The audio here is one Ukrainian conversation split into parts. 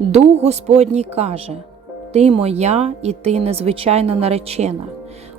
Дух Господній каже: Ти моя і ти незвичайна наречена.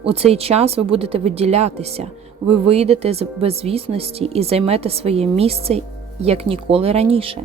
У цей час ви будете виділятися, ви вийдете з безвісності і займете своє місце як ніколи раніше.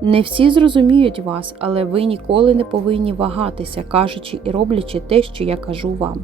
Не всі зрозуміють вас, але ви ніколи не повинні вагатися, кажучи і роблячи те, що я кажу вам.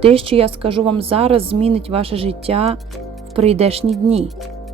Те, що я скажу вам зараз, змінить ваше життя в прийдешні дні.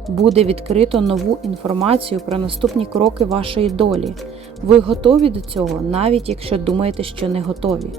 Буде відкрито нову інформацію про наступні кроки вашої долі. Ви готові до цього, навіть якщо думаєте, що не готові.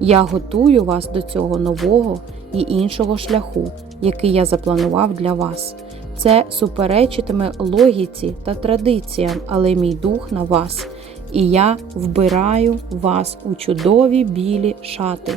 Я готую вас до цього нового і іншого шляху, який я запланував для вас. Це суперечитиме логіці та традиціям, але мій дух на вас, і я вбираю вас у чудові білі шати,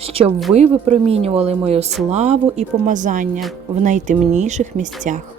щоб ви випромінювали мою славу і помазання в найтемніших місцях.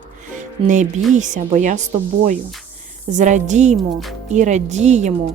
Не бійся, бо я з тобою. Зрадіймо і радіємо,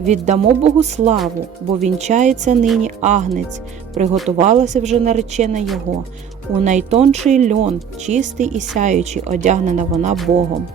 віддамо Богу славу, бо вінчається нині агнець, приготувалася вже наречена його, у найтонший льон, чистий і сяючий, одягнена вона Богом.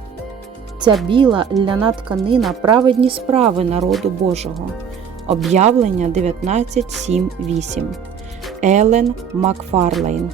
Ця біла ляна тканина праведні справи народу Божого. Об'явлення 19.7.8. Елен Макфарлейн